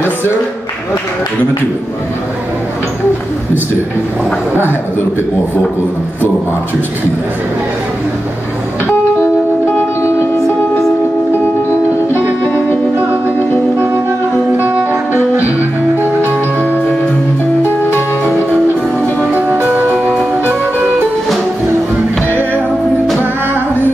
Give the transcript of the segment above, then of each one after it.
Yes, sir? We're gonna do it. Mister, I have a little bit more vocal than a full of monsters, please.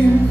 Thing.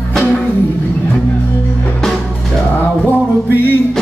I wanna be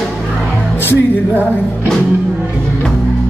treated like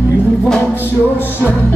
you would want yourself.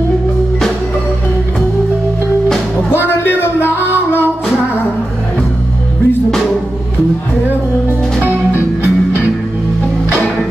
I wanna live a long, long time, reasonable to heaven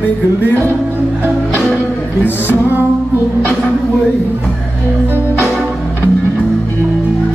make a living in some good way.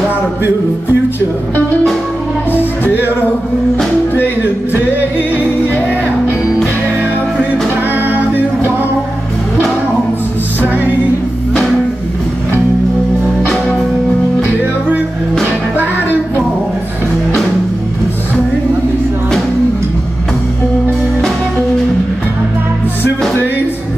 Try to build a future of day to day.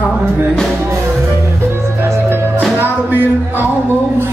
A man. Tired of being almost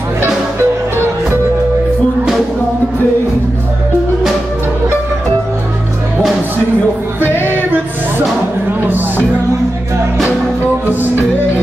footnote on the page. Wanna sing your favorite song and sing on the stage.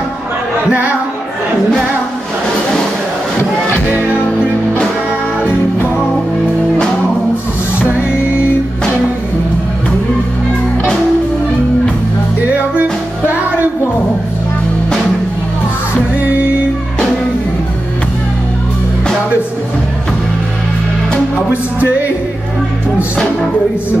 I would slip away so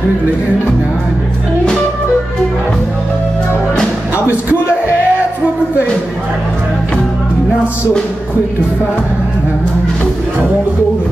quickly in the so quick to find. I wanna go to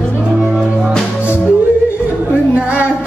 sleep at night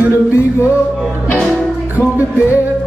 in a big old comfy bed.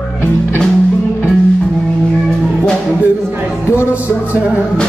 Want a little butter sometimes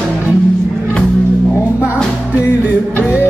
on my daily bread.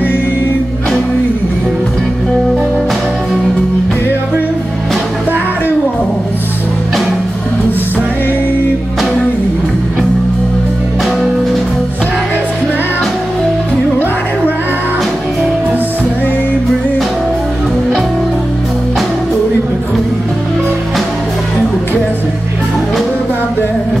I heard about that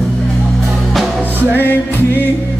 same key.